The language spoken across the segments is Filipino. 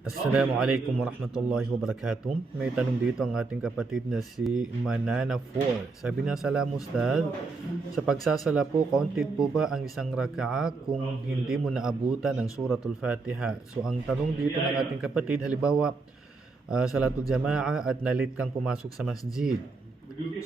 Assalamualaikum warahmatullahi wabarakatuh. May tanong dito ang ating kapatid na si Manana 4. Sabi niya, Salam Ustad, sa pagsasala po, counted po ba ang isang raka'a kung hindi mo naabutan ang suratul Fatiha? So ang tanong dito ng ating kapatid, halimbawa, uh, salatul jama'a at nalit kang pumasok sa masjid.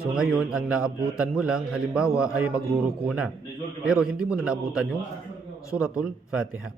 So ngayon, ang naabutan mo lang, halimbawa, ay magruruko na. Pero hindi mo na naabutan yung suratul Fatiha.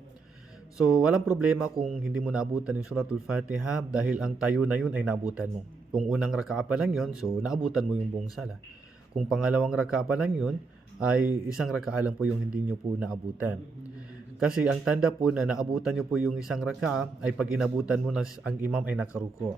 So, walang problema kung hindi mo naabutan yung suratul Fatiha dahil ang tayo na yun ay naabutan mo. Kung unang raka'a pa lang yun, so naabutan mo yung buong sala. Kung pangalawang raka'a pa lang yun, ay isang raka'a lang po yung hindi nyo po naabutan. Kasi ang tanda po na naabutan nyo po yung isang raka'a ay pag inabutan mo na ang imam ay nakaruko.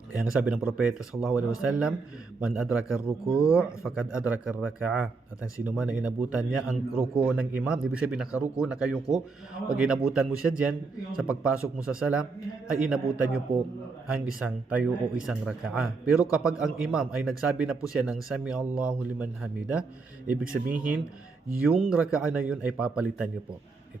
Kaya nga sabi ng propeta sallallahu alaihi wasallam, man adraka ruku' faqad adraka raka'a. At ang sino man na inabutan niya ang ruko ng imam, ibig sabihin nakaruko, nakayuko, pag inabutan mo siya diyan sa pagpasok mo sa sala, ay inabutan niyo po ang isang tayo o isang raka'a. Pero kapag ang imam ay nagsabi na po siya ng sami Allahu liman hamida, ibig sabihin yung raka'a na yun ay papalitan niyo po. Eh,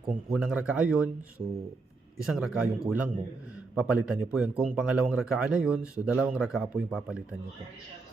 kung unang raka'a yun, so isang raka'a yung kulang mo, papalitan niyo po yun. Kung pangalawang raka'a na yun, so dalawang raka'a po yung papalitan niyo po.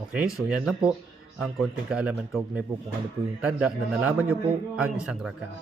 Okay, so yan lang po ang konting kaalaman kaugnay po kung ano po yung tanda na nalaman niyo po ang isang raka'a.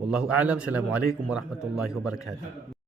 Wallahu a'lam. Assalamualaikum warahmatullahi wabarakatuh.